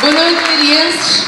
Boa noite, marienses.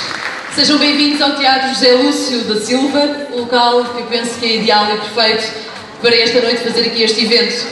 Sejam bem-vindos ao Teatro José Lúcio da Silva, o local que eu penso que é ideal e perfeito para esta noite fazer aqui este evento.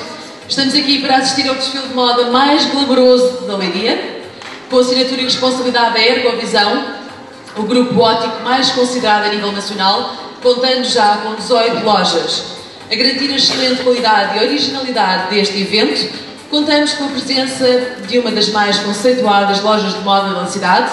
Estamos aqui para assistir ao desfile de moda mais glamouroso da Leiria, com assinatura e responsabilidade da Ergovisão, o grupo ótico mais considerado a nível nacional, contando já com 18 lojas. A garantir a excelente qualidade e originalidade deste evento, contamos com a presença de uma das mais conceituadas lojas de moda da cidade,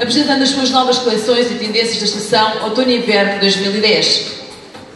apresentando as suas novas coleções e tendências da estação Outono e Inverno 2010.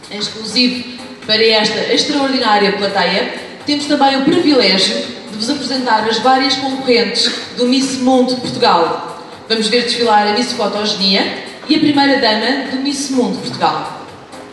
Em exclusivo para esta extraordinária plateia, temos também o privilégio de vos apresentar as várias concorrentes do Miss Mundo Portugal. Vamos ver desfilar a Miss Fotogenia e a primeira dama do Miss Mundo Portugal.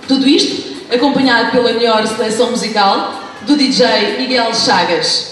Tudo isto acompanhado pela melhor seleção musical do DJ Miguel Chagas.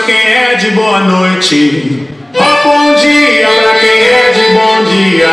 Pra quem é de boa noite. Ó bom dia pra quem é de bom dia.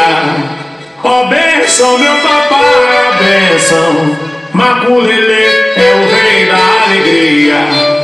Ó benção, meu papai, a benção. Maculele é o rei da alegria.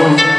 Oh.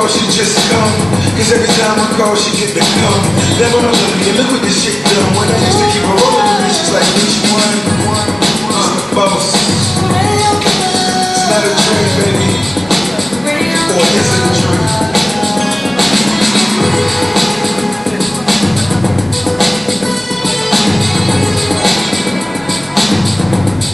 go, she just come. Cause every time I call, she get the come Never on me, and look what this shit done. When I used to keep her rolling with she's like each one, one, one. Bubbles It's not a dream